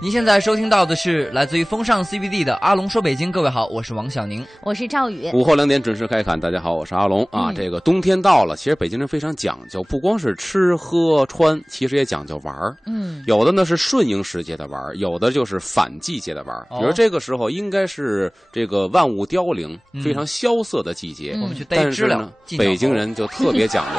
您现在收听到的是来自于风尚 CBD 的阿龙说北京。各位好，我是王小宁。我是赵宇。午后两点准时开侃，大家好，我是阿龙啊。嗯这个冬天到了，其实北京人非常讲究，不光是吃喝穿，其实也讲究玩儿。嗯有的呢是顺应时节的玩儿，有的就是反季节的玩儿。哦比如这个时候应该是这个万物凋零、嗯非常萧瑟的季节，嗯我们去逮知了但是呢，，北京人就特别讲究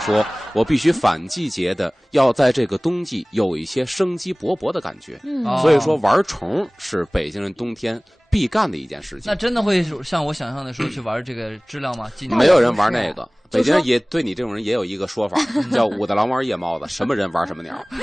说，我必须反季节的，要在这个冬季有一些生机勃勃的感觉。所以说，玩虫是北京人冬天必干的一件事情那。真的会像我想象的说去玩这个知了吗？今天没有人玩那个。北京人也对你这种人也有一个说法，叫武大郎玩夜猫子，什么人玩什么鸟。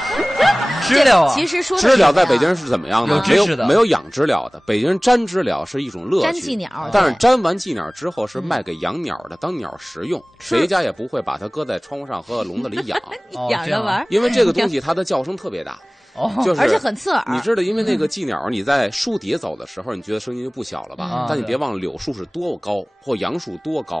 知了啊，其实说知了在北京人是怎么样的？有没有知识的没有养知了的，北京人粘知了是一种乐粘寄趣。鸟，但是粘完寄鸟之后是卖给养鸟的，当鸟食用，谁家也不会把它搁在窗户上和笼子里养，因为这个东西它的叫声特别大，哦，就是而且很刺耳。你知道，因为那个寄鸟，你在树底下走的时候，你觉得声音就不小了吧？嗯但你别忘了，柳树是多高，或杨树多高。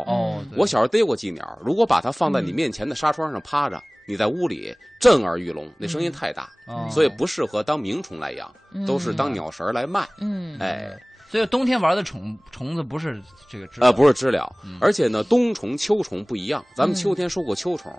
哦，我小时候逮过寄鸟，如果把它放在你面前的纱窗上趴着，你在屋里震耳欲聋，那声音太大，哦所以不适合当鸣虫来养，嗯都是当鸟食儿来卖。嗯哎，所以冬天玩的虫虫子不是这个知了，呃，不是知了嗯，而且呢，冬虫、秋虫不一样。咱们嗯秋天说过秋虫，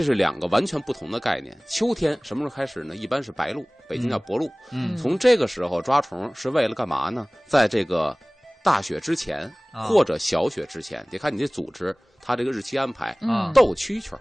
这是两个完全不同的概念。秋天什么时候开始呢？一般是白露，北京叫薄露。嗯从这个时候抓虫是为了干嘛呢？在这个大雪之前啊或者小雪之前，得看你这组织它这个日期安排。斗蛐蛐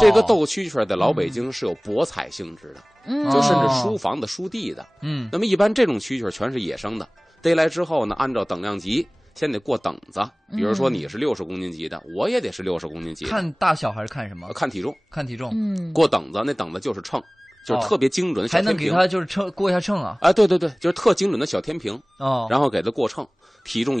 这个斗蛐蛐儿在老北京是有博彩性质的，嗯就甚至哦书房的、书地的。嗯那么一般这种蛐蛐儿全是野生的，逮来之后呢，按照等量级。先得过等子，比如说嗯你是六十公斤级的，我也得是六十公斤级，看大小还是看什么呃？看体重，看体重，嗯过等子，那等子就是秤，就是哦特别精准的小还能天平。给他就是称过一下秤啊？啊，对对对，就是特精准的小天平，哦，然后给他过秤，体重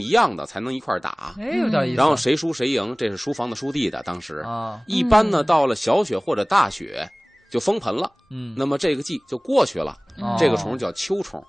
一样的才能一块打。哎，有点意思。然后谁输谁赢，这是书房的书地的。当时啊，一般呢，嗯到了小雪或者大雪就封盆了，嗯，那么这个季就过去了。哦这个虫叫秋虫。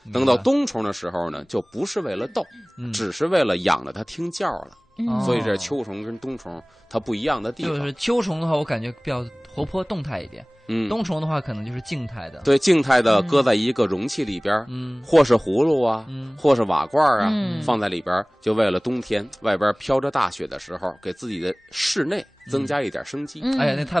等到冬虫的时候呢，就不是为了斗，嗯。只是为了养着它听叫了。嗯。所以这秋虫跟冬虫它不一样的地方。就是秋虫的话，我感觉比较活泼动态一点；嗯，冬虫的话，可能就是静态的。，对，静态的嗯。搁在一个容器里边儿，嗯。或是葫芦啊，嗯。或是瓦罐啊，嗯。放在里边儿，就为了冬天外边飘着大雪的时候，给自己的室内增加一点生机。嗯哎呀，那太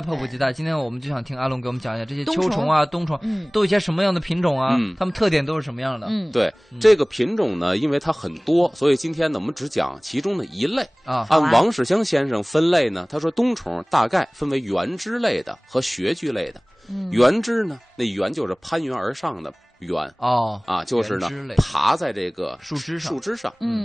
迫不及待！今天我们就想听阿龙给我们讲一下这些秋虫啊、冬虫嗯都有一些什么样的品种啊嗯？它们特点都是什么样的？嗯对嗯这个品种呢，因为它很多，所以今天呢，我们只讲其中的一类。啊，按王世襄先生分类呢，他说冬虫大概分为原枝类的和穴居类的。嗯原枝呢，那原就是攀援而上的援哦，啊，就是呢爬在这个树枝上树枝上。嗯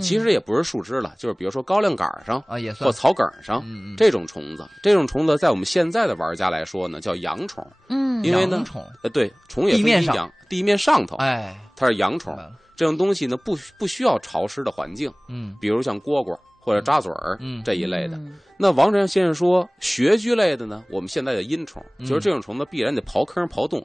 其实也不是树枝了，就是比如说高粱杆上啊也算或草梗上。这种虫子，这种虫子在我们现在的玩家来说呢，叫阳虫。嗯因为呢虫，呃，对，虫也分地面上阴阳，地面上头哎，它是阳虫这种东西呢，不不需要潮湿的环境，嗯比如像蝈蝈或者扎嘴儿嗯这一类的。嗯。那王振先生说，穴居类的呢，我们现在的阴虫，嗯就是这种虫子必然得刨坑刨洞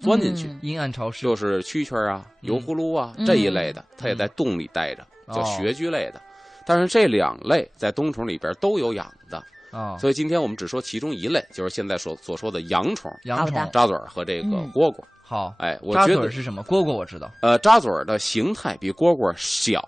钻进去，嗯。阴暗潮湿，就是蛐蛐儿啊、嗯。油葫芦啊嗯。这一类的，它也在洞里待着，叫哦。穴居类的。但是这两类在冬虫里边都有养的，啊，所以今天我们只说其中一类，就是现在所所说的阳虫、阳虫扎嘴儿和这个嗯。蝈蝈。好，哎，我觉得嘴是什么？蝈蝈我知道，呃，扎嘴儿的形态比蝈蝈小，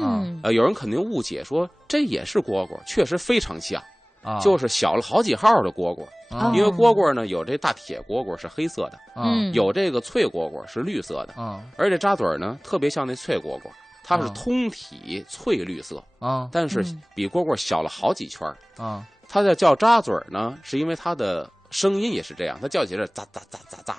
嗯。呃，有人肯定误解说这也是蝈蝈，确实非常像，啊，就是小了好几号的蝈蝈。啊。因为蝈蝈呢，有这大铁蝈蝈是黑色的，啊。嗯。有这个脆蝈蝈是绿色的，啊。而且扎嘴儿呢特别像那脆蝈蝈，它是啊。通体翠绿色，啊。但是嗯。比蝈蝈小了好几圈儿。啊。它叫叫扎嘴儿呢，是因为它的声音也是这样，它叫起来喳喳喳喳喳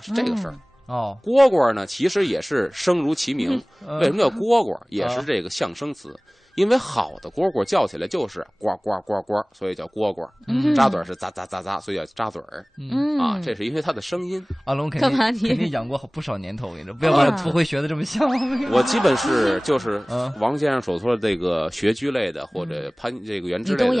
是这个声儿。哦，蝈蝈呢，其实也是声如其名，呃为什么叫蝈蝈？也啊是这个象声词，因为好的蝈蝈叫起来就是呱呱呱呱，所以叫蝈蝈。嗯。扎嘴是咂咂咂咂，所以叫扎嘴儿嗯，啊。这是因为它的声音。阿龙肯定干嘛你？肯定养过不少年头，我跟你说，不要把啊。不会学的这么像。我基本是就是 嗯。王先生所说的这个穴居类的或者攀这个原枝你都养。类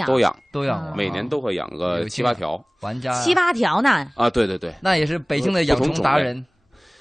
的都养，都养，每年都会养个七八条。玩家。七八条呢，啊。对对对，那也是北京的养虫达人。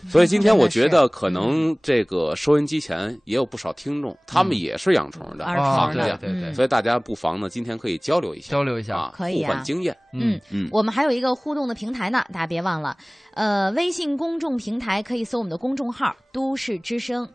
所以今天我觉得可能这个收音机前也有不少听众，他们也是养虫的行家，对对对，所以大家不妨呢今天可以交流一下，交流一下。啊，可以啊。互换经验。嗯。嗯。我们还有一个互动的平台呢，大家别忘了，呃，微信公众平台可以搜我们的公众号“都市之声”，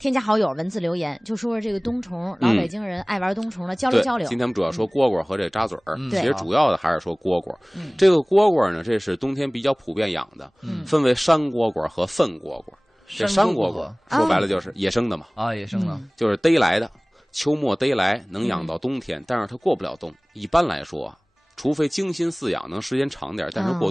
添加好友，文字留言，就说说这个冬虫，老嗯北京人爱玩冬虫的，交流交流。今天我们主要说蝈蝈和这扎嘴儿，嗯。对。其实主要的还是说蝈蝈。嗯。这个蝈蝈呢，这是冬天比较普遍养的，嗯。分为山蝈蝈和粪蝈蝈。这山蝈蝈说白了就是野生的嘛，啊，野生的，嗯。就是逮来的，秋末逮来能养到冬天，但是它过不了冬。一般来说啊，除非精心饲养，能时间长点，但是过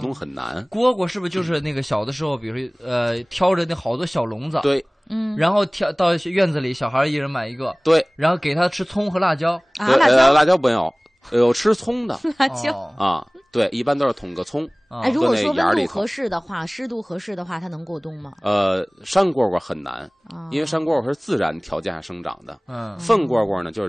冬很难。蝈蝈是不是就是那个小的时候，比如说呃，挑着那好多小笼子，对嗯，然后挑到院子里，小孩一人买一个，对。然后给他吃葱和辣椒，啊，辣椒，辣椒没有，有吃葱的。辣椒。哦。啊。对，一般都是捅个葱。啊哎，如果说眼里头。温度合适的话，湿度合适的话，它能过冬吗？呃，山蝈蝈很难，啊，因为山蝈蝈是自然条件下生长的，嗯。粪蝈蝈呢就是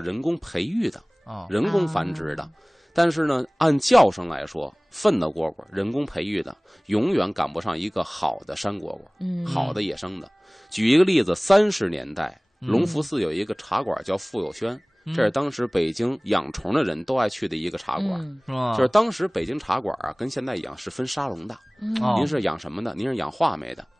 人工培育的，哦。人工繁殖的。但是呢，按叫声来说，粪的蝈蝈人工培育的，永远赶不上一个好的山蝈蝈，嗯，好的野生的。举一个例子，三十年代，嗯隆福寺有一个茶馆叫富有轩，嗯这是当时北京养虫的人都爱去的一个茶馆。嗯是吧？就是当时北京茶馆啊，跟现在一样是分沙龙的。嗯哦您是养什么的？您是养画眉的，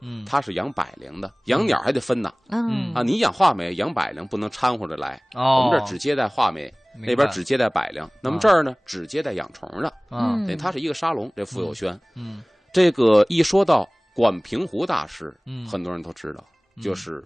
嗯他是养百灵的。养鸟还得分呢嗯啊！你养画眉、养百灵不能掺和着来。哦，我们这儿只接待画眉，那边只接待百灵。那么这儿呢，只接待养虫的。啊它是一个沙龙。这富有轩，嗯这个一说到管平湖大师，嗯，很多人都知道，就是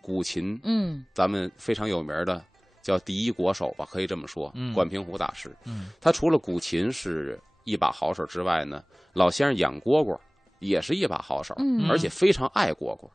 古琴嗯。咱们非常有名的叫第一国手吧，可以这么说嗯。管平湖大师，嗯。他除了古琴是一把好手之外呢，老先生养蝈蝈也是一把好手，嗯。而且非常爱蝈蝈。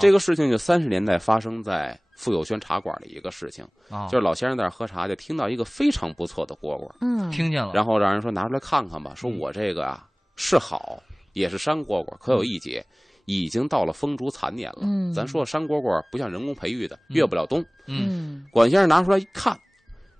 这个事情就三十年代发生在富有轩茶馆的一个事情，啊。就是老先生在那儿喝茶，就听到一个非常不错的蝈蝈，嗯，听见了，然后让人说拿出来看看吧，说嗯。我这个啊是好，也是山蝈蝈，可有一节。已经到了风烛残年了，嗯。咱说山蝈蝈不像人工培育的，嗯。越不了冬。嗯。嗯。管先生拿出来一看，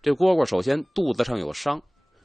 这蝈蝈首先肚子上有伤，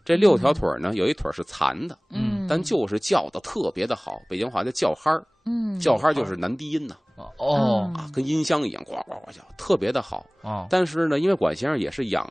这六条腿呢有一腿是残的，嗯，但就是叫的特别的好，北京话叫叫嗨儿，嗯。叫嗨儿就是男低音呐，哦。啊，跟音箱一样，呱呱呱叫，特别的好。哦。但是呢，因为管先生也是养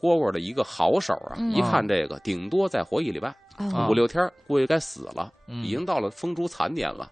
蝈蝈的一个好手啊，嗯一看这个顶多再活一礼拜，哦。五六天估计该死了，嗯。已经到了风烛残年了。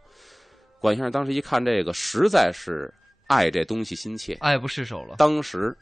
管先生当时一看这个，实在是爱这东西心切，爱不释手了，当时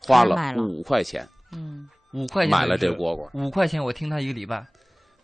花了五块钱嗯五块钱买了这蝈蝈。五块钱，我听他一个礼拜，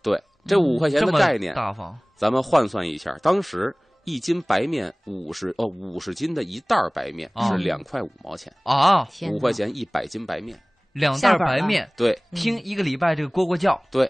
对，这五块钱的概念，大方，咱们换算一下，当时一斤白面五十哦，五十斤的一袋儿白面哦是两块五毛钱，啊，五块钱一百斤白面。两袋白面，对，嗯听一个礼拜这个蝈蝈叫，对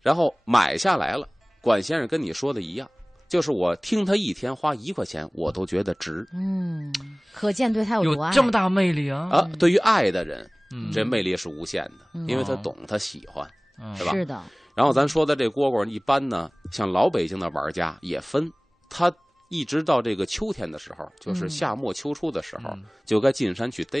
然后买下来了，管先生跟你说的一样，就是我听他一天花一块钱，我都觉得值。嗯，可见对他有有多爱。这么大魅力啊！啊。对于爱的人，嗯，这魅力是无限的，嗯。因为他懂，他喜欢。嗯。是吧？是的，然后咱说的这蝈蝈，一般呢，像老北京的玩家也分，他一直到这个秋天的时候，就是嗯。夏末秋初的时候，嗯。就该进山去逮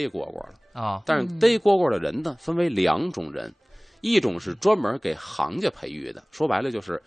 蝈蝈了。啊，但是嗯。逮蝈蝈的人呢，分为两种人，一种是专门给行家培育的，说白了就是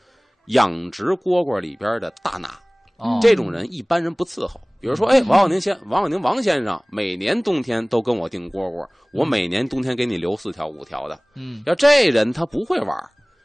养殖蝈蝈里边的大拿。哦。这种人一般人不伺候。比如说，哎，王小宁先，王小宁王先生每年冬天都跟我订蝈蝈，我每年冬天给你留四条五条的。嗯，要这人他不会玩，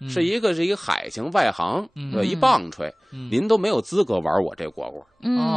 嗯。是一个是一个海情外行，嗯。呃一棒槌，嗯。您都没有资格玩我这蝈蝈，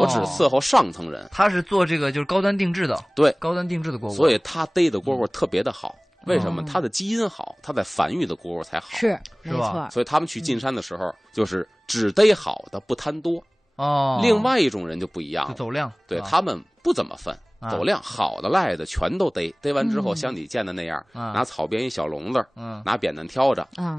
我只伺候上层人。他是做这个就是高端定制的，对。高端定制的蝈蝈，所以他逮的蝈蝈特别的好。为什么？哦他的基因好，他在繁育的蝈蝈才好。是是吧，所以他们去进山的时候，就是只逮好的，不贪多。哦，另外一种人就不一样了，走量，啊对他们不怎么分，啊走量好的赖的全都逮，逮完之后嗯像你见的那样，啊拿草编一小笼子，嗯，拿扁担挑着，啊，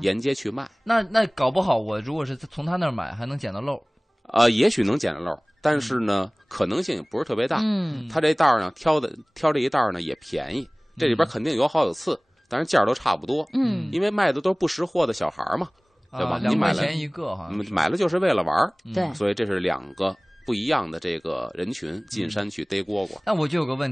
沿街去卖。那那搞不好我如果是从他那儿买，还能捡到漏，呃，也许能捡到漏，但是呢，可能性也不是特别大。嗯他这袋儿呢，挑的挑这一袋儿呢也便宜，这里边肯定有好有次，但是价儿都差不多，嗯因为卖的都是不识货的小孩儿嘛，对吧啊两块你买了钱一个哈，嗯买了就是为了玩儿，嗯。对所以这是两个不一样的这个人群进山去逮蝈蝈。那我就有个问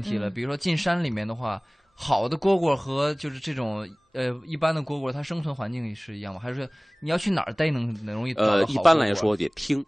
题了，嗯。比如说进山里面的话，好的蝈蝈和就是这种呃一般的蝈蝈，它生存环境是一样吗？还是说你要去哪儿逮能能容易呃，一般来说得听，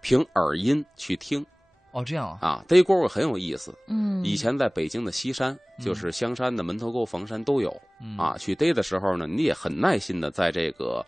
凭耳音去听哦，这样啊，啊。逮蝈蝈很有意思，嗯，以前在北京的西山，就是香山的门头沟、房山都有嗯啊。去逮的时候呢，你也很耐心的在这个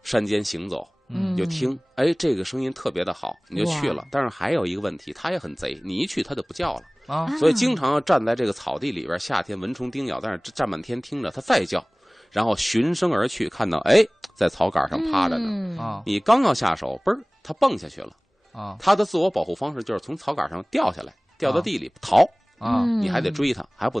山间行走，嗯你就听，哎，这个声音特别的好，你就去了。但是还有一个问题，它也很贼，你一去它就不叫了，啊，所以经常要站在这个草地里边，夏天蚊虫叮咬，但是站半天听着它再叫，然后循声而去，看到哎，在草杆上趴着呢。嗯啊你刚要下手，嘣儿，它蹦下去了。啊。它的自我保护方式就是从草杆上掉下来，掉到地里逃，啊。嗯你还得追它，还不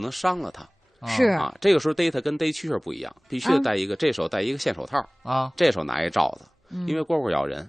能伤了它啊是。啊。这个时候逮它跟逮蛐蛐不一样，必须得啊戴一个，这手戴一个线手套，啊，这手拿一罩子，嗯。因为蝈蝈咬人，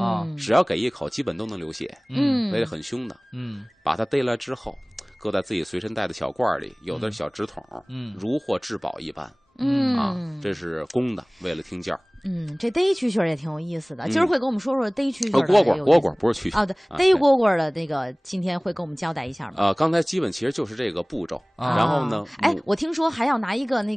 啊。嗯只要给一口，基本都能流血，嗯。嗯。所以很凶的。嗯。把它逮来之后，搁在自己随身带的小罐儿里，有的是小纸筒，嗯。如获至宝一般。嗯。啊。这是公的，为了听叫儿。嗯，这逮蛐蛐儿也挺有意思的。嗯今儿会给我们说说逮蛐蛐蝈蝈，蝈蝈不是蛐蛐。哦，对，啊逮蝈蝈的那个，今天会给我们交代一下吗？啊，刚才基本其实就是这个步骤，啊然后呢，哎，我听说还要拿一个那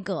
个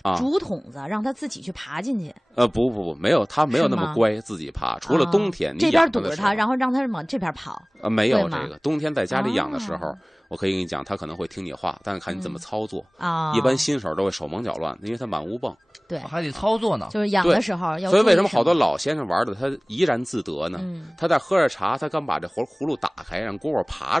啊竹筒子，让它自己去爬进去，呃，不不不，没有，它没有那么乖，自己爬。除了啊冬天，你这边堵着它，然后让它往这边跑。呃没有这个。冬天在家里养的时候哦，我可以跟你讲，它可能会听你话，但是看你怎么嗯操作。啊，一般新手都会手忙脚乱，因为它满屋蹦。对，还得操作呢，就是养的时候要。所以为什么好多？老先生玩的他怡然自得呢？嗯，他在喝着茶，他刚把这葫葫芦打开，让蝈蝈爬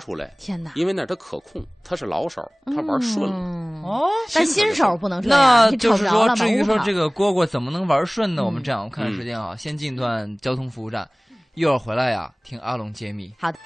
出来，天哪，因为那他可控，他是老手，他玩顺了。嗯。哦。但新手不能这样，那就是说，至于说这个，蝈蝈怎么能玩顺呢？嗯我们这样我看时间啊，先进一段交通服务站，一会儿回来呀，听阿龙揭秘。好的。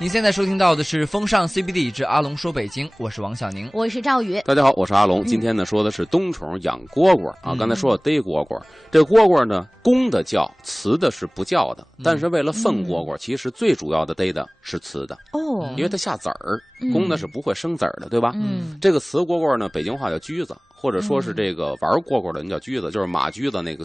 您现在收听到的是《风尚 CBD 之阿龙说北京》，我是王小宁。我是赵宇，大家好，我是阿龙。嗯今天呢说的是冬虫养蝈蝈啊。嗯刚才说了逮蝈蝈，这蝈蝈呢公的叫，雌的是不叫的。嗯但是为了粪蝈蝈，其实最主要的逮的是雌的，哦，因为它下籽儿，嗯公的是不会生籽儿的，对吧？嗯这个雌蝈蝈呢，北京话叫驹子，或者说是这个玩蝈蝈的人叫驹子，就是马驹子那个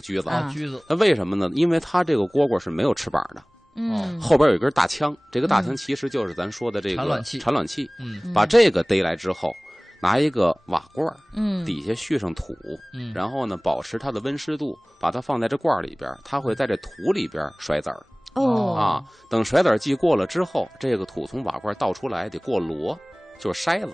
驹子。啊啊，驹子，那为什么呢？因为它这个蝈蝈是没有翅膀的，嗯，后边有一根大枪，这个大枪嗯。其实就是咱说的这个产卵器。产卵器。嗯。嗯把这个逮来之后，拿一个瓦罐儿，嗯。底下蓄上土，嗯，然后呢保持它的温湿度，把它放在这罐儿里边，它会在这土里边儿甩籽儿。哦。啊。等甩籽儿季过了之后，这个土从瓦罐倒出来得过箩，就是筛子，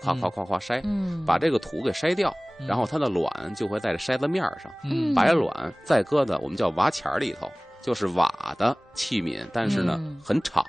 夸夸夸夸筛，嗯，把这个土给筛掉，嗯。然后它的卵就会在这筛子面上，嗯。白卵再搁在我们叫瓦钱儿里头，就是瓦的器皿，但是呢嗯。很敞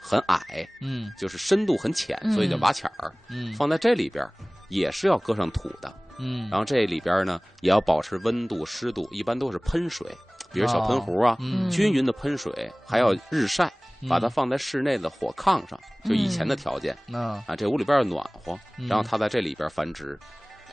很矮，嗯。就是深度很浅，所以叫嗯瓦浅儿。嗯。放在这里边也是要搁上土的，嗯，然后这里边呢也要保持温度、湿度，一般都是喷水，比如小喷壶啊，嗯均匀的喷水，还要日晒，把它嗯放在室内的火炕上，就以前的条件那啊，这屋里边儿暖和，嗯。然后它在这里边繁殖。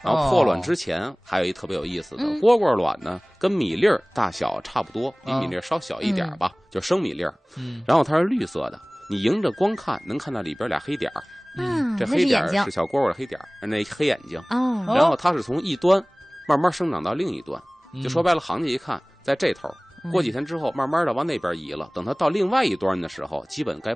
然哦后破卵之前还有一特别有意思的嗯蝈蝈卵呢，跟米粒儿大小差不多，比啊米粒儿稍小一点儿吧，就生米粒儿。嗯然后它是绿色的，你迎着光看能看到里边俩黑点儿，嗯，这黑点儿是小蝈蝈的黑点儿，那黑眼睛。哦，然后它是从一端慢慢生长到另一端，嗯就说白了，行家一看在这头，嗯过几天之后慢慢的往那边移了，等它到另外一端的时候，基本该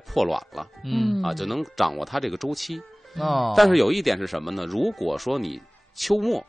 破卵了嗯啊，就能掌握它这个周期。哦，但是有一点是什么呢？如果说你秋末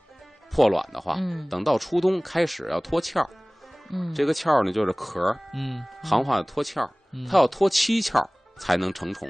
破卵的话，嗯。等到初冬开始要脱壳儿，嗯。这个壳儿呢就是壳行话的脱壳它要脱七壳儿才能成虫。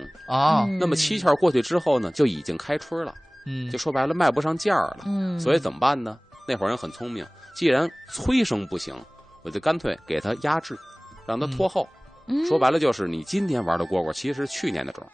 那么七壳儿过去之后呢，就已经开春了，嗯。就说白了卖不上价儿了。嗯，所以怎么办呢？那会儿人很聪明，既然催生不行，我就干脆给它压制，让它拖后。嗯。说白了就是你今天玩的蝈蝈，其实是去年的种，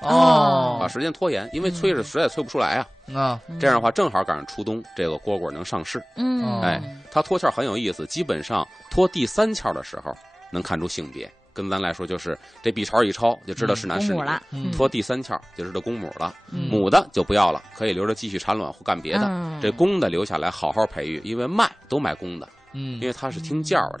哦把时间拖延，因为催是实在催不出来啊。啊这样的话，正好赶上初冬，这个蝈蝈能上市。嗯，哎它脱壳很有意思，基本上脱第三壳的时候能看出性别。跟咱来说，就是这 B 巢一抄就知道是男是女。了，嗯脱第三壳就知道公母了，嗯母的就不要了，可以留着继续产卵或干别的。嗯这公的留下来好好培育，因为卖都卖公的，嗯因为它是听叫的。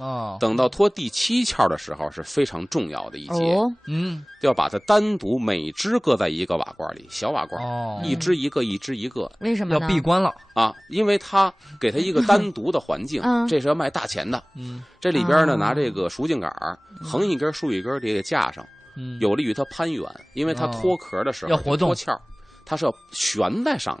哦等到脱第七窍的时候是非常重要的一节，哦，嗯要把它单独每只搁在一个瓦罐里，小瓦罐，哦。一只一个，一只一个。为什么要？闭关了。啊，因为它给它一个单独的环境嗯，这是要卖大钱的。嗯。这里边呢，哦。拿这个熟净杆儿横一根竖一根给它架上，嗯。有利于它攀援，因为它哦脱壳的时候要活动。脱壳，它是要悬在上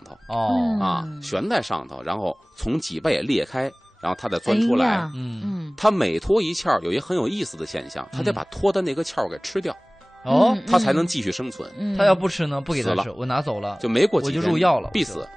头哦。悬在上头，然后从脊背裂开，然后它再钻出来。哎嗯，嗯，它每脱一窍，有一个很有意思的现象，它得嗯。把脱的那个窍给吃掉，哦，嗯它才能继续生存。嗯。他要不吃呢，不给它了。吃，我拿走了，就没过我就入药了，必死，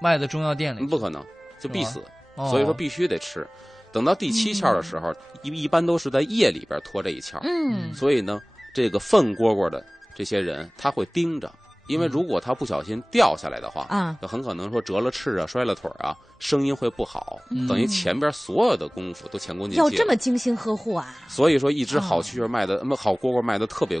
卖在中药店里，不可能，就必死。哦所以说必须得吃。等到第七窍的时候，一一般都是在夜里边脱这一窍。嗯。所以呢，这个粪蝈蝈的这些人，他会盯着，因为嗯如果它不小心掉下来的话，啊，就很可能说折了翅啊、摔了腿啊，声音会不好，嗯等于前边所有的功夫都前功尽弃要。这么精心呵护啊，所以说，一只好哦蛐蛐卖的，那么好蝈蝈卖的特别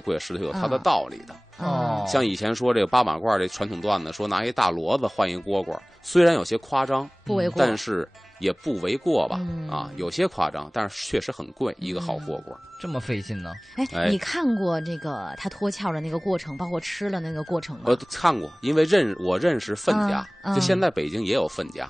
贵，是有它的嗯道理的。哦，像以前说这个八马褂这传统段子，说拿一大骡子换一蝈蝈，虽然有些夸张，不为过，但是也不为过吧？嗯啊，有些夸张，但是确实很贵，一个好蝈蝈。这么费劲呢？哎，哎你看过这个他脱壳的那个过程，包括吃了那个过程吗？我看过，因为认我认识粪家，就现在北京也有粪家，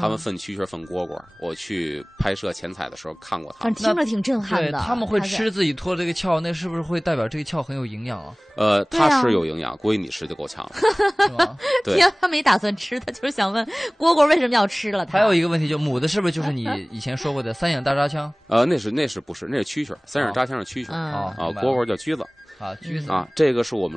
他们粪蛐蛐、粪蝈蝈。我去拍摄前采的时候看过他们。听着挺震撼对，的。他们会吃自己脱这个壳，那是不是会代表这个壳很有营养啊？呃，对啊它是有营养，估计你吃就够呛了。对天，他没打算吃，他就是想问蝈蝈为什么要吃了它。还有一个问题，就母的是不是就是你以前说过的三眼大扎枪呃，那是那是不是那是蛐蛐，三眼扎先生蛐蛐嗯。啊？蝈蝈叫蛐子啊？橘子啊，这个是我们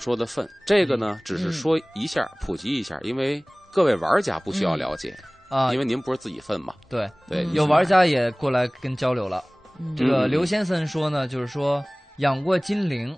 说的粪。这个呢，只是嗯说一下普及一下，因为各位玩家不需要了解，啊。因，为您不是自己粪嘛。对，对，嗯。有玩家也过来跟交流了。嗯。这个嗯。刘先生说呢，就是说养过金铃，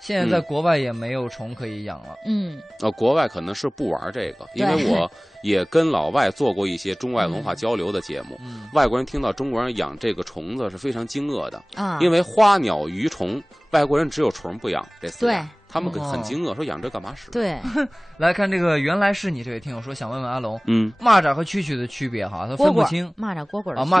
现在在国外也没有虫可以养了。嗯。呃，国外可能是不玩这个，因为我 也跟老外做过一些中外文化交流的节目。嗯，外国人听到中国人养这个虫子是非常惊愕的，啊，因为花鸟鱼虫，外国人只有虫不养，这四对。样，他们很很惊愕，说养这干嘛使？对，来看这个，原来是你这位听友说想问问阿龙，嗯，蚂蚱和蛐蛐的区别哈，他分不清。蚂蚱蝈蝈啊。蚂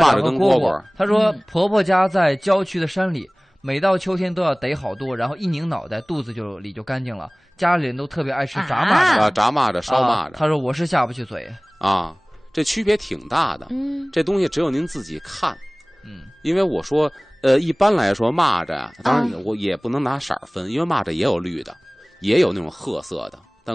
蚱跟蝈蝈蝈他说嗯。婆婆家在郊区的山里，每到秋天都要逮好多，然后一拧脑袋，肚子就里就干净了。家里人都特别爱吃炸蚂蚱。啊，炸蚂蚱、烧蚂蚱啊他说我是下不去嘴。啊，这区别挺大的。嗯这东西只有您自己看，嗯因为我说，呃，一般来说蚂蚱啊，当然啊我也不能拿色儿分，因为蚂蚱也有绿的，也有那种褐色的，但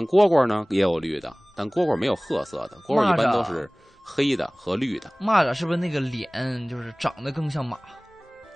蝈蝈呢也有绿的，但蝈蝈没有褐色的，蝈蝈一般都是黑的和绿的。蚂蚱是不是那个脸就是长得更像马，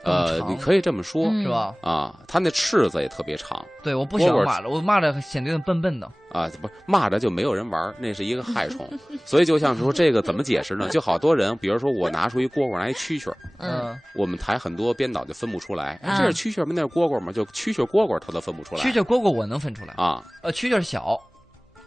呃，你可以这么说、嗯是吧？啊，它那翅子也特别长对，我不喜欢蚂蚱，我蚂蚱显得有点笨笨的。啊，不是蚂蚱就没有人玩，那是一个害虫，所以就像说这个怎么解释呢？就好多人，比如说我拿出一蝈蝈，拿一蛐蛐儿，嗯，我们台很多编导就分不出来，这是蛐蛐儿吗？那是蝈蝈吗？就蛐蛐儿蝈蝈他都分不出来。蛐蛐蝈蝈我能分出来，啊，呃，蛐蛐小，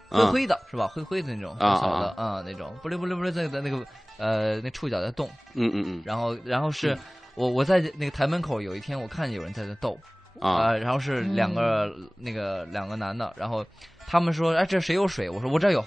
灰啊灰的是吧？灰灰的那种，啊小小的啊那种，不溜不溜不溜在在那个呃那触角在动，嗯嗯嗯然后然后是我我在那个台门口有一天我看见有人在那斗啊。啊，然后是两个那个两个男的，然后他们说哎这谁有水？我说我这有。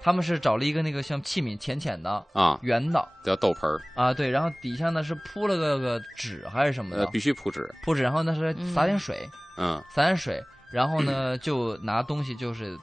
他们是找了一个那个像器皿浅浅的啊，圆的叫豆盆儿，啊，对，然后底下呢是铺了个个纸还是什么呃，的，必须铺纸，铺纸，然后那是撒点水，嗯撒点水，然后呢 就拿东西就是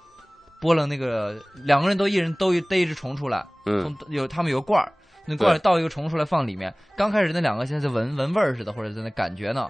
拨了那个两个人都一人都逮一只虫出来，嗯。从有他们有个罐儿，那过来倒一个虫出来放里面。刚开始那两个现在在闻闻味儿似的，或者在那感觉呢，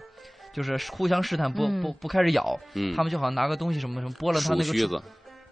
就是互相试探，不嗯不不开始咬，嗯，他们就好像拿个东西什么什么拨了他那个须子，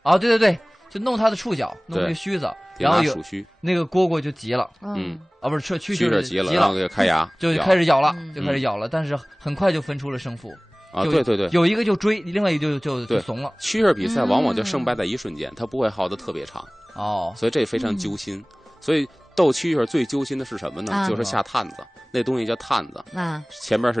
啊，对对对，就弄他的触角，弄那个须子，然后有那个蝈蝈就急了嗯啊，不是蛐蛐蛐蛐蛐急了，急然后给开牙，就开始咬了，嗯就开始咬了，但是很快就分出了胜负，啊，对对对，有一个就追，另外一个就就就怂了。蛐蛐比赛往往就胜嗯败在一瞬间，它不会耗得特别长，哦，所以这非常揪心。所以斗蛐蛐最揪心的是什么呢？啊。就是下探子，那东西叫探子，啊，前边是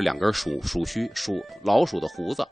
两根鼠鼠须，鼠老鼠的胡子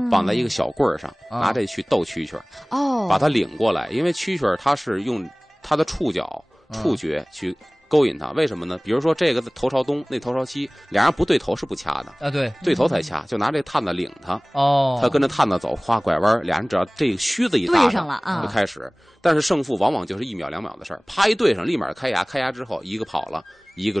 绑在一个小棍儿上，啊。拿这去斗蛐蛐，哦，把它领过来，因为蛐蛐它是用它的触角、触觉去勾引他，为什么呢？比如说这个头朝东，那头朝西，俩人不对头是不掐的，啊，对，对头才掐，就拿这探子领他，哦，他跟着探子走，哗拐弯，俩人只要这个须子一搭上了啊。就开始。但是胜负往往就是一秒两秒的事儿，啪一对上，立马开牙，开牙之后一个跑了，一个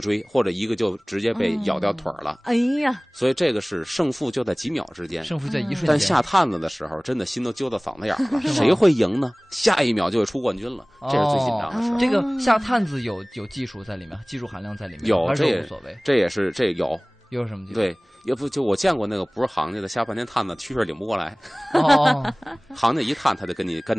追，或者一个就直接被咬掉腿儿了。哎呀，所以这个是胜负就在几秒之间。胜负在一瞬间。但下探子的时候，真的心都揪到嗓子眼儿了，谁会赢呢？下一秒就会出冠军了，这是最紧张的事儿。哦这个下探子有有技术在里面，技术含量在里面，有这也无所谓。这也是这有又是什么？对，要不就我见过那个不是行家的，下半天探子蛐蛐儿领不过来，哦，行家一探他就跟你跟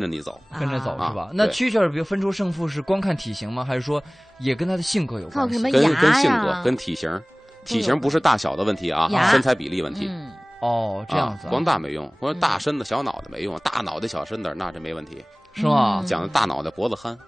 着你走。跟着走啊是吧？那蛐蛐儿，比如分出胜负是光看体型吗？还是说也跟他的性格有关系？什么跟跟性格、跟体型，体型不是大小的问题啊牙，身材比例问题。嗯，哦，这样子、啊，光大没用，光大身子小脑袋没用，大脑袋小身子那这没问题。是吗？嗯讲的大脑袋脖子憨，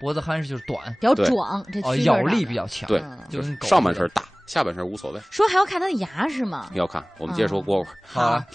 脖子憨是就是短，比较壮，这咬力比较强，对嗯就跟狗似的上半身大，下半身无所谓。说还要看他的牙是吗？要看，我们接着说蝈蝈好啊，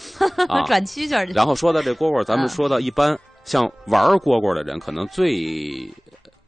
啊。转蛐蛐。然后说到这蝈蝈，咱们嗯说到一般像玩蝈蝈的人，可能最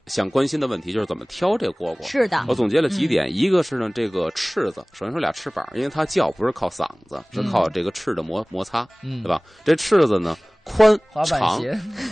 想关心的问题就是怎么挑这蝈蝈。是的我，总结了嗯几点，一个是呢，这个翅子，首先说俩翅膀，因为它叫不是靠嗓子，是靠这个翅的摩摩擦，嗯，对？吧？这翅子呢宽长，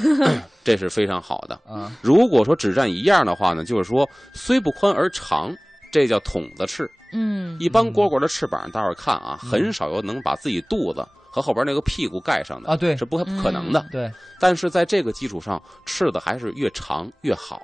这是非常好的。啊，如果说只占一样的话呢，就是说虽不宽而长，这叫筒子翅。嗯，一般蝈蝈的翅膀，大伙儿看啊，嗯很少有能把自己肚子和后边那个屁股盖上的啊对是不不可能的。对，但是在这个基础上，翅的还是越长越好。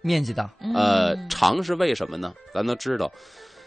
面积大，呃，嗯长是为什么呢？咱都知道。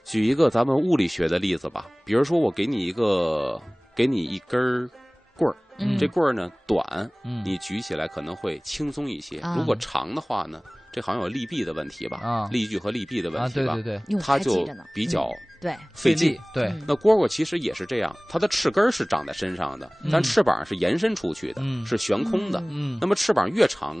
举一个咱们物理学的例子吧，比如说我给你一个，给你一根棍儿，嗯这棍儿呢短，嗯，你举起来可能会轻松一些。啊如果长的话呢，这好像有利弊的问题吧？啊力矩和利弊的问啊，题吧？对对对，哟它就比较嗯对，费劲力。，对，嗯那蝈蝈其实也是这样，它的翅根是长在身上的，嗯但翅膀是延伸出去的，嗯是悬空的。嗯那么翅膀越长，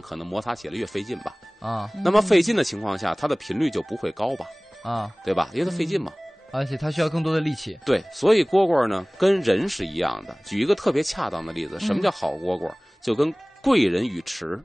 可能摩擦起来越费劲吧？啊嗯那么费劲的情况下，它的频率就不会高吧？啊，对吧？因为它费劲嘛。而且它需要更多的力气，对，所以蝈蝈呢跟人是一样的。举一个特别恰当的例子，什么嗯叫好蝈蝈？就跟贵人与池。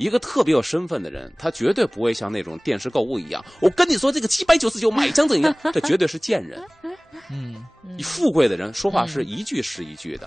一个特别有身份的人，他绝对不会像那种电视购物一样。我跟你说，这个七百九十九买一张怎样？这绝对是贱人。嗯，嗯你富贵的人说话是嗯一句是一句的，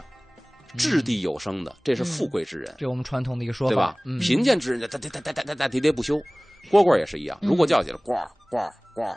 嗯掷地有声的，这是富贵之人，这我们传统的一个说法对吧？？嗯，贫贱之人，哒哒哒哒哒哒喋喋不休。蝈蝈也是一样，嗯如果叫起来呱呱呱呱，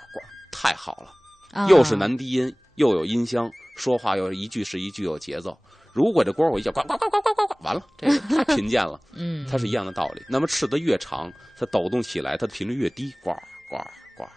太好了。啊又是男低音，又有音箱，说话又是一句是一句有节奏。如果这蝈我一叫呱呱呱呱呱呱呱，完了，这个 太贫贱了。嗯，它是一样的道理。那么翅子越长，它抖动起来，它的频率越低，呱呱呱，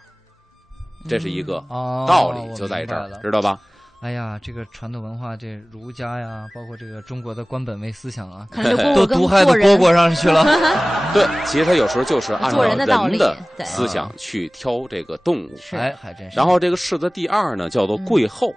这是一个哦，道理，就在这儿了，知道吧？哎呀，这个传统文化，这儒家呀，包括这个中国的官本位思想啊，都跟毒害到蝈蝈上去了。对，其实它有时候就是按照人的思想去挑这个动物。哎，还真是。然后这个柿子第二呢，叫做贵厚，嗯，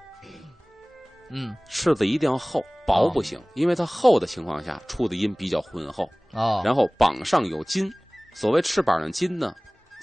柿子一定要厚，薄不行，因为它厚的情况下出的音比较浑厚。哦，然后膀上有筋，所谓翅膀上筋呢，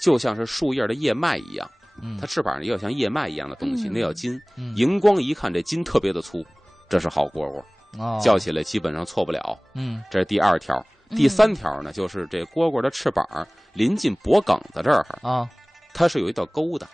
就像是树叶的叶脉一样，嗯它翅膀上也有像叶脉一样的东西，嗯那叫筋。嗯荧光一看，这筋特别的粗，这是好蝈蝈，哦叫起来基本上错不了。嗯这是第二条，嗯第三条呢，就是这蝈蝈的翅膀临近脖梗子这儿，啊，它是有一道沟的。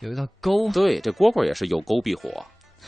有一道沟对，这蝈蝈也是有沟必火，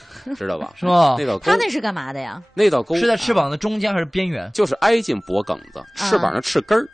知道吧？是吧那？道沟它，那是干嘛的呀？那道沟是在翅膀的中间还是边缘？就是挨近脖梗子，翅膀的翅根儿。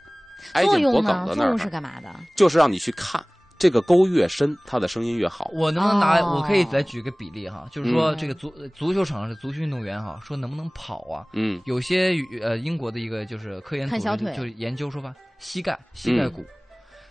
挨作近脖用呢？梗子那儿作用，是干嘛的？就是让你去看这个沟越深，它的声音越好。我能不能拿？哦我可以来举个比例哈，就是说嗯这个足足球场上的足球运动员哈，说能不能跑啊？嗯有些呃英国的一个就是科研组就研究说吧，膝盖膝盖骨，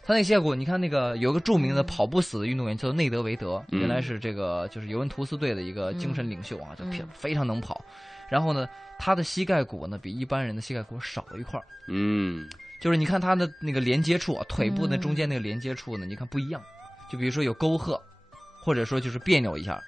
他那个膝盖骨，你看那个有一个著名的嗯。跑不死的运动员叫做内德维德，嗯。原来是这个就是尤文图斯队的一个精神领袖啊，就嗯。非非常能跑。然后呢，他的膝盖骨呢比一般人的膝盖骨少了一块儿，嗯。就是你看他的那个连接处啊，腿部的嗯。中间那个连接处呢，你看不一样。就比如说有沟壑，或者说就是别扭一下，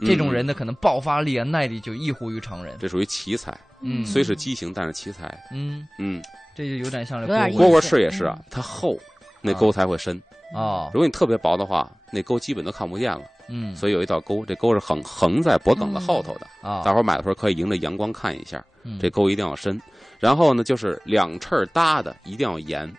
这种人呢，可能爆发力啊、耐力就异乎于常人。这属于奇才，嗯。虽是畸形，但是奇才。嗯，嗯，这就有点像这蝈有点意蝈蝈翅也是啊，它厚，那沟才会深。哦，如果你特别薄的话，那沟基本都看不见了。嗯，所以有一道沟，这沟是横横在脖梗子后头的。啊，大伙儿买的时候可以迎着阳光看一下，嗯这沟一定要深。然后呢，就是两翅搭的一定要严，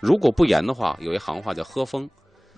如果不严的话，有一行话叫喝风，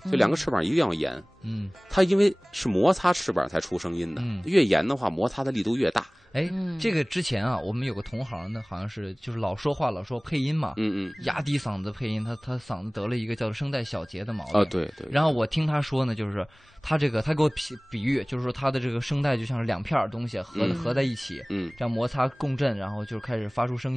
就两个翅膀一定要严。嗯，它因为是摩擦翅膀才出声音的，嗯越严的话，摩擦的力度越大。哎，嗯。这个之前啊，我们有个同行呢，好像是就是老说话，老说配音嘛，嗯嗯，压低嗓子配音，他他嗓子得了一个叫做声带小结的毛病。啊，对对。然后我听他说呢，就是他这个他给我比比喻，就是说他的这个声带就像是两片儿东西合、嗯。合在一起，嗯。这样摩擦共振，然后就开始发出声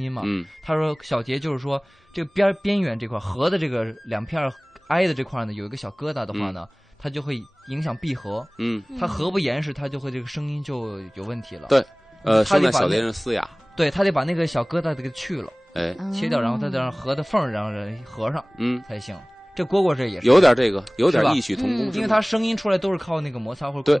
音嘛。嗯。他说小结就是说这个边边缘这块合的这个两片儿挨的这块呢，有一个小疙瘩的话呢，嗯。它就会影响闭合，嗯，它合不严实，它就会这个声音就有问题了。对呃，他得把那声带小电是嘶哑，对，他得把那个小疙瘩给去了，哎，嗯切掉，然后再让合的缝儿，然后合上嗯，才行。这蝈蝈这也是有点这个，有点异曲同工嗯，因为它声音出来都是靠那个摩擦或者共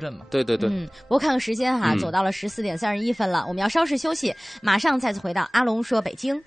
振嘛。对对对，嗯，不过看看时间哈，嗯走到了十四点三十一分了，我们要稍事休息，马上再次回到阿龙说北京。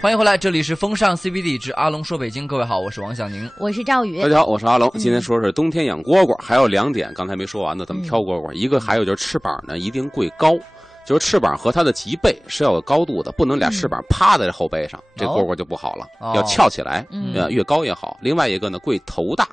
欢迎回来，这里是风尚 CBD 之阿龙说北京，各位好，我是王小宁。我是赵宇大，家好，我是阿龙。嗯今天说是冬天养蝈蝈，还有两点刚才没说完的，怎么嗯挑蝈蝈？一个还有就是翅膀呢，一定贵高，就是翅膀和它的脊背是要有高度的，不能俩翅膀趴在这后背上，这蝈蝈就不好了，哦要翘起来，嗯呃，越高越好。另外一个呢，贵头大，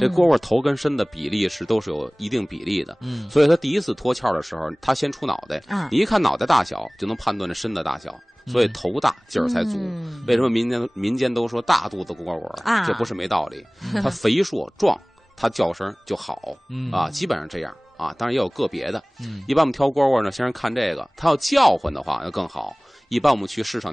这嗯蝈蝈头跟身的比例是都是有一定比例的，嗯，所以它第一次脱壳的时候，它先出脑袋，啊，你一看脑袋大小就能判断这身的大小，所以嗯。头大劲儿才足。嗯。为什么民间民间都说大肚子蝈蝈啊。这不是没道理，它肥硕壮，它叫声就好嗯。啊，基本上这样啊。当然也有个别的，嗯。一般我们挑蝈蝈呢，先是看这个，它要叫唤的话那更好。一般我们去市场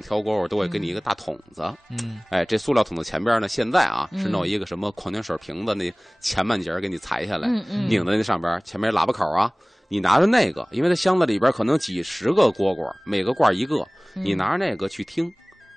挑蝈蝈都会给你一个大桶子，嗯。哎，这塑料桶的前边呢，现在啊嗯。是弄一个什么矿泉水瓶子，那前半截儿给你裁下来，嗯嗯。拧在那上边，前面喇叭口啊。你拿着那个，因为它箱子里边可能几十个蝈蝈，每个罐一个，嗯你拿着那个去听，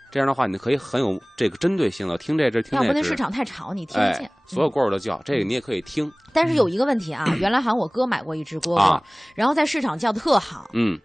这样的话你可以很有这个针对性的听这只听那只要不那市。场太吵，你听不见哎。，所有嗯蝈蝈都叫，这个你也可以听但是有一个问题啊，原来好像我哥买过一只蝈蝈啊，然后在市场叫的特好，嗯，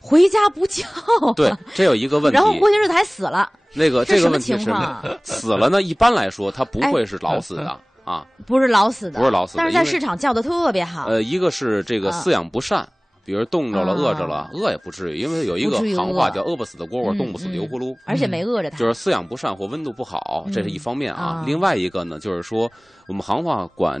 回家不叫，对，这有一个问题然，后过些日子还死了，那个这个问题是情况啊？死了呢，一般来说它不哎会是老死的 啊，不是老死的，不是老死的但是在市场叫的特别好。呃，一个是这个啊饲养不善，比如冻着了、啊。饿着了，饿也不至于，因为有一个行话叫“饿不死的蝈蝈，嗯冻不死的油葫芦”，而且没饿着它，就是饲养不善或温度不好，这是一方面啊。另外一个呢，就是说我们行话管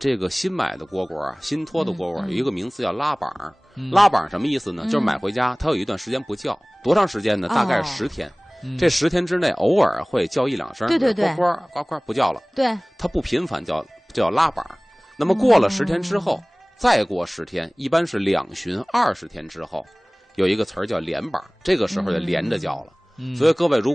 这个新买的蝈蝈啊，新脱的蝈蝈有一个名词叫拉板儿。嗯。拉板儿什么意思呢？嗯。就是买回家，它有一段时间不叫，多长时间呢？大概十天。嗯。这十天之内，偶尔会叫一两声，对对对。呱呱呱呱不叫了，对，它不频繁叫，叫拉板儿。那么过了十天之后，哦再过十天，一般是两旬二十天之后，有一个词儿叫连板儿，这个时候就连着叫了。嗯所以各位如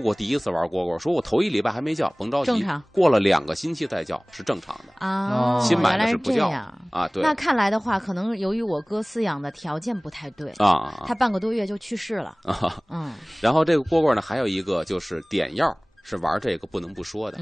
果第一次玩蝈蝈，说我头一礼拜还没叫，甭着急，过了两个星期再叫是正常的啊，哦新买的是是不叫。啊。对那看来的话，可能由于我哥饲养的条件不太对，啊他半个多月就去世了。啊。嗯然后这个蝈蝈呢，还有一个就是点药，是玩这个不能不说的。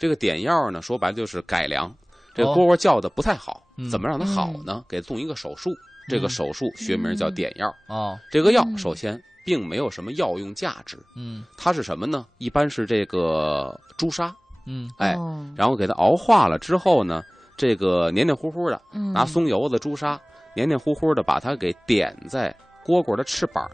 这个点药呢，说白了就是改良。这蝈蝈叫的不太好，嗯怎么让它好呢？给它动一个手术，这个嗯。手术学名叫点药。哦，这个药嗯。首先并没有什么药用价值，嗯。它是什么呢？一般是这个朱砂，嗯。哎，哦然后给它熬化了之后呢，这个黏黏糊糊的，嗯拿松油子、朱砂黏黏糊糊的把它给点在蝈蝈的翅膀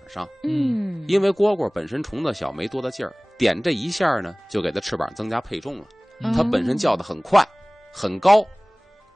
上，嗯，因为蝈蝈本身虫子小，没多大劲儿，点这一下呢，就给它翅膀增加配重了。嗯。它本身叫的很快，很高，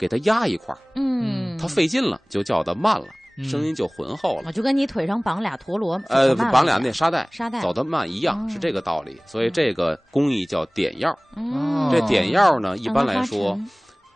给它压一块儿，嗯，它费劲了，就叫的慢了，嗯。声音就浑厚了。啊，就跟你腿上绑俩陀螺，呃，绑俩那沙袋，沙袋。走得慢一样，哦。是这个道理。所以这个工艺叫点药。嗯。这点药呢，一般来说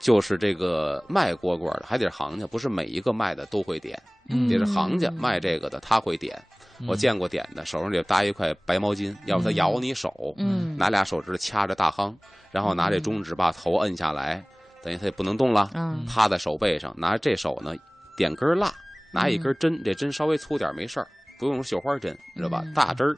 就是这个卖蝈蝈的还得是行家，不是每一个卖的都会点，嗯。得是行家嗯卖这个的他会点。我见过点的，手上得搭一块白毛巾，要不他咬你手，嗯。拿俩手指掐着大夯，然后拿这中指把头摁下来，等于他也不能动了，嗯。趴在手背上，拿着这手呢点根蜡，拿一根针，这针稍微粗点没事儿，不用绣花针，知道吧嗯？大针儿，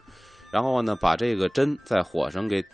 然后呢把这个针在火上给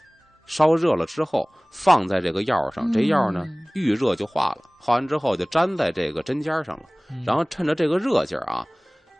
烧热了之后，放在这个药上，这药呢嗯。遇热就化了，化完之后就粘在这个针尖上了，嗯。然后趁着这个热劲儿啊，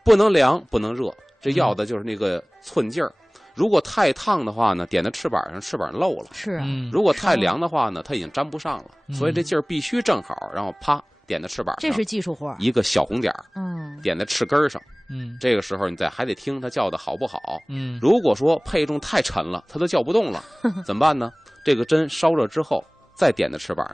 不能凉不能热，这要的就是那个寸劲儿。如果太烫的话呢，点在翅膀上，翅膀漏了；是啊。嗯。如果太凉的话呢，它已经粘不上了。嗯。所以这劲儿必须正好，然后啪点在翅膀上，这是技术活，一个小红点儿嗯。点在翅根上。嗯。这个时候你再还得听它叫的好不好。嗯。如果说配重太沉了，它都叫不动了，怎么办呢？这个针烧热之后，再点在翅膀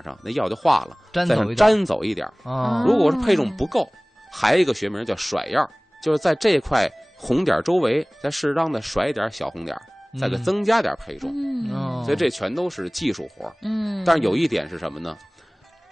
上，那药就化了，再粘走一点粘走一点儿。啊如果是配重不够，还有一个学名叫甩药，就是在这块红点周围再适当的甩一点小红点儿，再给嗯增加点配重。嗯哦所以这全都是技术活儿。嗯，但是有一点是什么呢？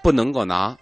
不能够拿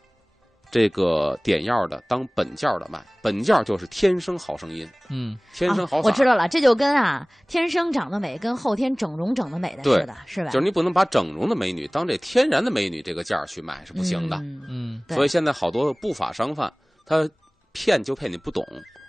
这个点药的当本件的卖，本件就是天生好声音，嗯，天生好嗓、啊我知道了，这就跟啊天生长得美跟后天整容整得美的对似的，是吧？就是你不能把整容的美女当这天然的美女这个价儿去卖是不行的。嗯嗯所以现在好多不法商贩，他骗就骗你不懂。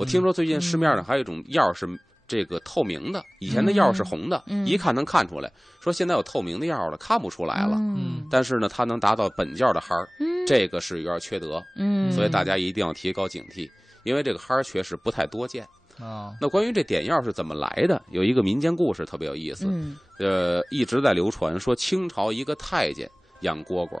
我听说最近市面上还有一种药是这个透明的，以前的药是红的，嗯一看能看出来。说现在有透明的药了，看不出来了。嗯但是呢，它能达到本教的嗨儿，嗯这个是有点缺德，嗯，所以大家一定要提高警惕，因为这个嗨儿确实不太多见。啊，那关于这点药是怎么来的，有一个民间故事特别有意思。嗯呃，一直在流传说清朝一个太监养蝈蝈，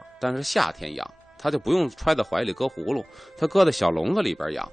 但是夏天养，他就不用揣在怀里搁葫芦，他搁在小笼子里边养。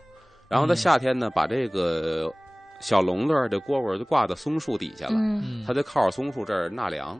然后他嗯。夏天呢，把这个小笼子儿这蝈蝈就挂到松树底下了，嗯。嗯，他就靠着松树这儿纳凉，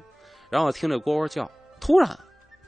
然后听这蝈蝈叫，突然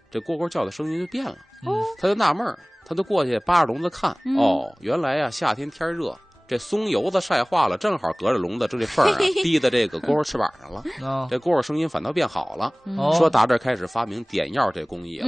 这蝈蝈叫的声音就变了，嗯他就纳闷儿，他就过去扒着笼子看，嗯。哦，原来呀、夏天天热。这松油子晒化了，正好隔着笼子这这缝儿啊 滴在这个蝈蝈翅膀上了，啊，这蝈蝈声音反倒变好了。说打这开始发明点药这工艺了，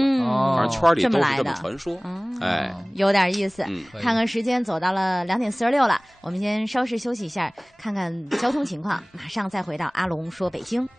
反正圈里都是这么来的传说。嗯哎，有点意思。嗯，看看时间，走到了两点四十六了，我们先稍事休息一下，看看交通情况，马上再回到阿龙说北京。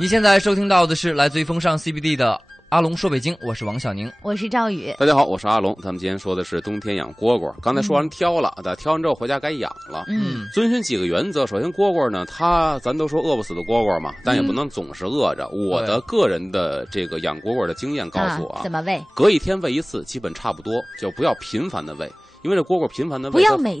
你现在收听到的是来自于风尚 CBD 的阿龙说北京，我是王小宁。我是赵宇，大家好，我是阿龙。咱们今天说的是冬天养蝈蝈。刚才说完挑了，但挑完之后回家该养了。嗯遵循几个原则，首先蝈蝈呢，它咱都说饿不死的蝈蝈嘛，但也不能总是饿着。我的个人的这个养蝈蝈的经验告诉我啊，怎么喂？隔一天喂一次，基本差不多，就不要频繁的喂，因为这蝈蝈频繁的喂，不要每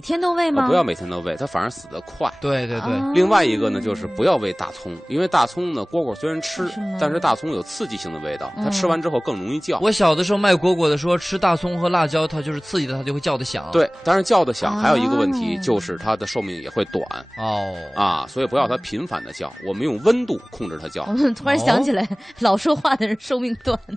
天都喂吗？呃不要每天都喂，它反而死得快。对对对，哦另外一个呢，就是不要喂大葱，因为大葱呢，蝈蝈虽然吃是，但是大葱有刺激性的味道，它嗯吃完之后更容易叫。我小的时候卖蝈蝈的说吃大葱和辣椒，它就是刺激的，它就会叫的响。，对，但是叫的响，还有一个问题哦就是它的寿命也会短哦，啊，所以不要它频繁的叫，我们用温度控制它叫我。们突然想起来，老说话的人寿命短。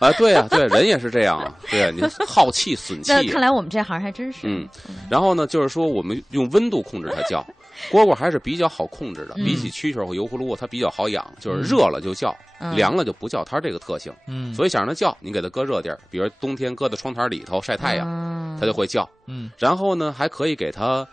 啊，对呀、对，人也是这样啊，对呀、你 耗气损气那。看来我们这行还真是。嗯，然后呢，就是说我们用温度控制它叫，蝈蝈还是比较好控制的，嗯。比起蛐蛐儿和油葫芦，它比较好养，就是热了就叫，嗯。凉了就不叫，它是这个特性。嗯，所以想让它叫，你给它搁热地儿，比如冬天搁在窗台里头晒太阳，它就会叫。嗯。然后呢，还可以给它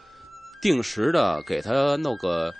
定时的给它弄个，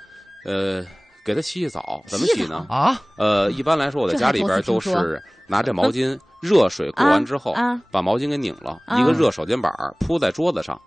呃，给它洗洗澡。怎么洗呢？啊，呃，一般来说，我在家里边都是拿这毛巾 热水过完之后，啊，把毛巾给拧了，啊一个热手巾板儿铺在桌子上，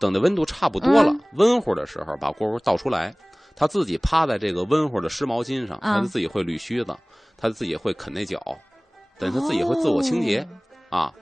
等那温度差不多了，嗯温乎的时候，把锅儿倒出来，他自己趴在这个温乎的湿毛巾上，啊它就自己会捋须子，他自己会啃那脚，等他自己会自我清洁、啊。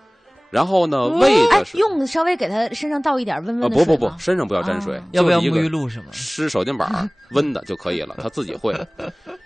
然后呢，喂哦哎的，是用稍微给它身上倒一点温呃温的水不不不，身上不要沾水啊，要不要沐就一个浴露什么？湿手巾板温的就可以了，它自己会。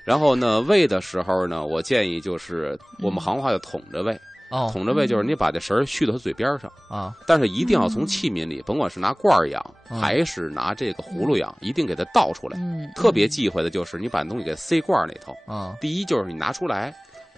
然后呢，喂的时候呢，我建议就是我们行话叫捅着喂，哦捅着喂就是你把这绳儿续到它嘴边上。啊，但是一定要从器皿里，甭管是拿罐儿养，嗯还是拿这个葫芦养，一定给它倒出来。嗯，特别忌讳的就是你把东西给塞罐儿里头。啊，第一就是你拿出来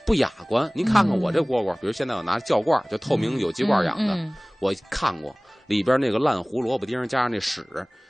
不雅观。您看看我这嗯蝈蝈，比如现在我拿窖罐儿，就透明有机罐养的，嗯我看过里边那个烂胡萝卜丁加上那屎，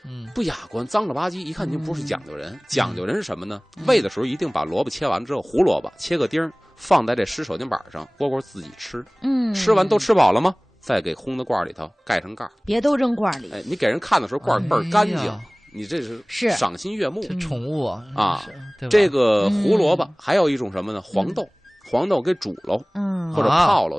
嗯不雅观，脏了吧唧，一看您不是讲究人。讲究人是什么呢？嗯喂的时候一定把萝卜切完之后，胡萝卜切个丁，放在这湿手巾板上，蝈蝈自己吃。嗯，吃完都吃饱了吗？再给烘的罐里头盖上盖儿。别都扔罐里。哎，你给人看的时候罐倍儿干净哎，你这是是赏心悦目。宠物啊这个胡萝卜嗯还有一种什么呢？黄豆，黄豆给煮喽嗯，或者啊泡喽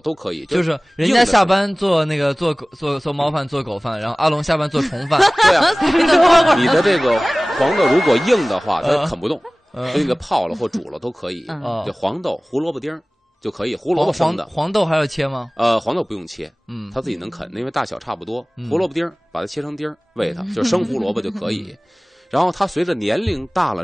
都可以。就是是人家下班做那个做狗做做猫饭做狗饭，然后阿龙下班做虫饭，对啊，你的这个黄豆如果硬的话，它呃啃不动，呃所以给泡了或煮了都可以。嗯哦就黄豆、胡萝卜丁儿就可以，胡萝卜黄黄生的。黄豆还要切吗？呃，黄豆不用切，嗯，它自己能啃，因为大小差不多。嗯胡萝卜丁儿把它切成丁儿喂它，就是生胡萝卜就可以。然后它随着年龄大了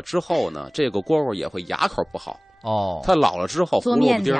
之后呢，这个蝈蝈也会牙口不好。哦，它老了之后，胡萝卜丁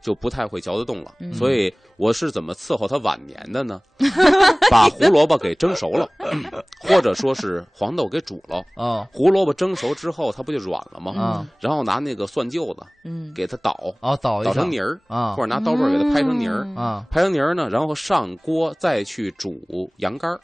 就不太会嚼得动了。嗯所以我是怎么伺候它晚年的呢？把胡萝卜给蒸熟了，或者说是黄豆给煮了。哦胡萝卜蒸熟之后，它不就软了吗？啊然后拿那个蒜臼子嗯，给它捣，哦，捣捣成泥儿，啊或者拿刀背给它拍成泥儿。嗯啊拍成泥儿呢，然后上锅再去煮羊肝儿。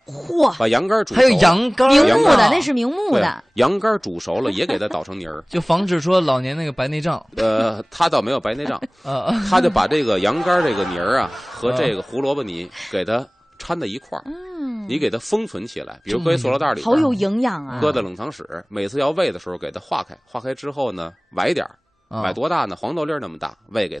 嚯，把羊肝煮熟还有羊肝，明目的那是明目的，羊肝煮熟了也给它捣成泥儿。就防止说老年那个白内障。呃，他倒没有白内障，呃，他就把这个羊肝这个泥儿啊和啊这个胡萝卜泥给它掺在一块儿，嗯，你给它封存起来，比如搁一塑料袋里好有营养啊，搁在冷藏室，每次要喂的时候给它化开，化开之后呢，崴点儿，啊崴多大呢？黄豆粒儿那么大，喂给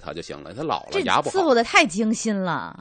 它就行了。它老了这牙不好，伺候的太精心了，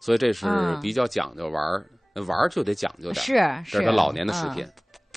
所以这是嗯比较讲究玩儿，玩儿就得讲究点。是是，这是他老年的食品嗯，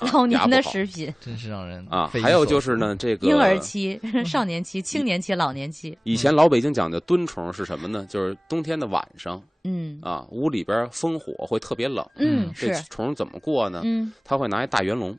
啊老年的食品，真是让人啊。还有就是呢，这个婴儿期、少年期、青年期、老年期，以前老北京讲究蹲虫是什么呢？就是冬天的晚上嗯。啊，屋里边烽火会特别冷，嗯这是，虫怎么过呢？嗯。他会拿一大圆笼，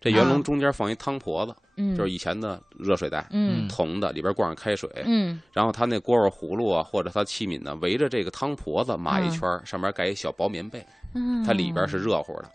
这圆啊。笼中间放一汤婆子，嗯，就是以前的热水袋，嗯。铜的，里边灌上开水，嗯。然后他那锅碗葫芦啊，或者他器皿呢，围着这个汤婆子码一圈儿，上面盖一小薄棉被，嗯，它里边是热乎的，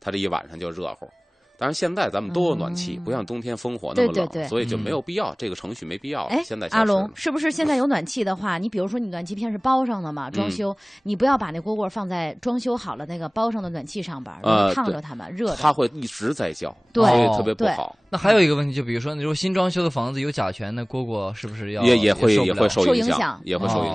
它这一晚上就热乎。当然，现在咱们都有暖气，嗯不像冬天烽火那么冷，对对对所以就没有必要，这个程序没必要了。哎现在，阿，龙是不是现在有暖气的话，你比如说你暖气片是包上的嘛，嗯装修，你不要把那蝈蝈放在装修好了那个包上的暖气上边儿，呃烫着它们，热的。它会一直在叫，对所以特别不对好，那还有一个问题，就比如说，你说新装修的房子有甲醛，那蝈蝈是不是要也也会也会受受影响，也会受哦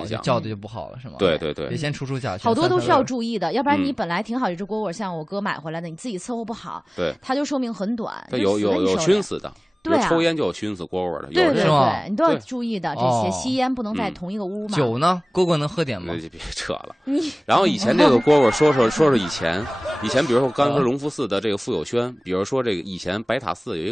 影响。叫的就不好了，是吗？对对对得，先除除甲醛。好多都是要注意的，要不然你嗯本来挺好一只蝈蝈，像我哥买回来的，你自己伺候不好，对，他就寿命很短，有有有熏死的，对啊抽烟就有熏死蝈蝈的，有对对的人是吗对，你都要注意的。这哦些吸烟不能在嗯同一个屋嘛。酒呢？蝈蝈能喝点吗那？就别扯了。你然后以前这个蝈蝈，说说说说以前，以前比如说我刚才说隆福寺的这个傅有轩，比如说这个以前白塔寺有一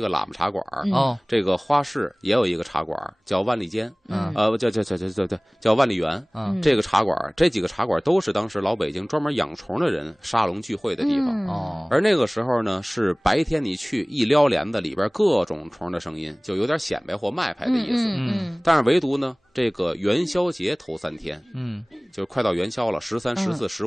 个喇嘛茶馆哦，这个花市也有一个茶馆儿叫万利间，嗯呃，叫叫叫叫叫叫叫万利园。嗯，这个茶馆儿，这几个茶馆儿都是当时老北京专门养虫的人沙龙聚会的地方。嗯哦，而那个时候呢，是白天你去一撩帘子，里边各种虫的声音，就有点显摆或卖牌的意思。但是唯独呢，这个元宵节头三天，嗯就是快到元宵了，十三、十四、十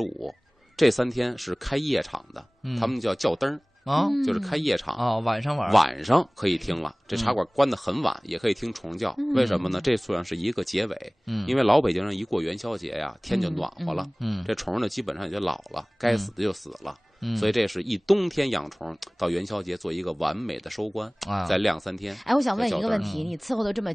五，这三天是开夜场的，嗯，他们叫叫灯儿，啊嗯就是开夜场。啊，晚上玩，晚上可以听了，这茶馆关的很晚，也可以听虫叫。嗯为什么呢？这算是一个结尾，嗯，因为老北京人一过元宵节呀，天就暖和了，嗯，这虫呢基本上也就老了，该死的就死了。嗯所以这是一冬天养虫，到元宵节做一个完美的收官，啊，再晾三天。哎，我想问一个问嗯题，你伺候的这么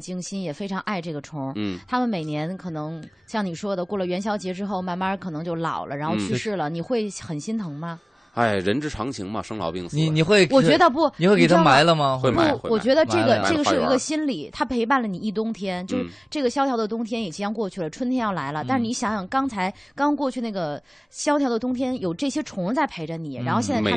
精心，也非常爱这个虫，嗯，他们每年可能像你说的，过了元宵节之后，慢慢可能就老了，然后嗯去世了，你会很心疼吗？哎，人之常情嘛，生老病死。你你会，我觉得不，你会给他埋了吗？会埋不，我觉得这个这个是有一个心理，他陪伴了你一冬天，就是嗯这个萧条的冬天也即将过去了，春天要来了。但是嗯你想想，刚才刚过去那个萧条的冬天，有这些虫在陪着你，嗯然后现在每它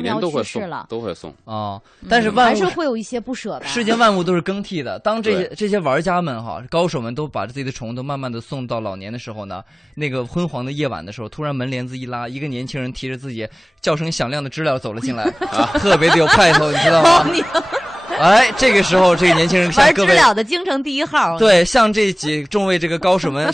们要去世了，，都会送。哦，嗯但是万物还是会有一些不舍吧。世间万物都是更替的。当这些这些玩家们哈，高手们都把自己的虫都慢慢的送到老年的时候呢，那个昏黄的夜晚的时候，突然门帘子一拉，一个年轻人提着自己叫声响亮的知了走了进来，啊特别的有派头，你知道吗？哎，这个时候这个年轻人向玩知各位了的京城第一号，对向这几众位这个高手们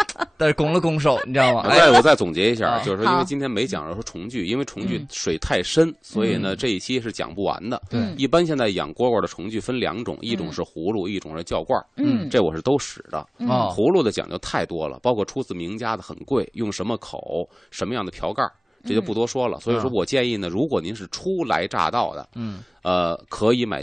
但是拱了拱手，你知道吗？哎，我再我再总结一下啊，就是说，因为今天没讲到说虫具，因为虫剧嗯水太深，所以呢嗯这一期是讲不完的。对嗯一般现在养蝈蝈的虫具分两种，一种嗯是葫芦，一种是叫罐儿。嗯，这我是都使的。嗯哦葫芦的讲究太多了，包括出自名家的很贵，用什么口，什么样的瓢盖儿，这就不多说了。所以说嗯我建议呢，如果您是初来乍到的，嗯呃，可以买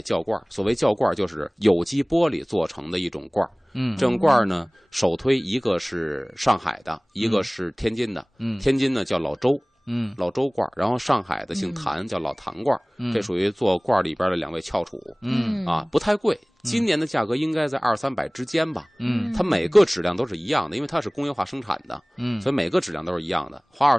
窖罐儿。所谓窖罐儿，就是有机玻璃做成的一种罐儿。嗯这种罐儿呢，首推一个是上海的，一个是天津的。嗯天津呢叫老周，嗯老周罐，然后上海的姓嗯谭，叫老谭罐这属于做罐里边的两位翘楚嗯啊，不太贵。今年的价格应该在二三百之间吧。嗯它每个质量都是一样的，因为它是工业化生产的，嗯，所以每个质量都是一样的。花二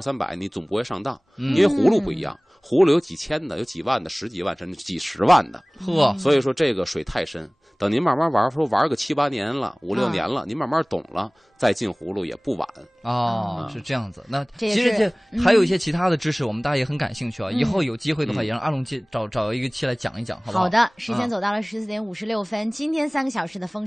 三百，你总不会上当，嗯因为葫芦不一样，葫芦有几千的，有几万的，十几万甚至几十万的。呵，所以说这个水太深，等您慢慢玩，说玩个七八年了，五六啊年了，您慢慢懂了，再进葫芦也不晚。哦，啊是这样子。那这其实这嗯还有一些其他的知识，我们大家也很感兴趣啊。以后有机会的话，嗯也让阿龙接找找一个期来讲一讲，好不好？好的，时间啊走到了十四点五十六分，今天三个小时的风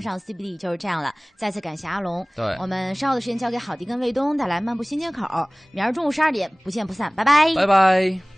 尚 CBD 就是这样了。再次感谢阿龙，对，我们稍后的时间交给郝迪跟卫东带来漫步新街口，明儿中午十二点不见不散，拜拜。拜拜。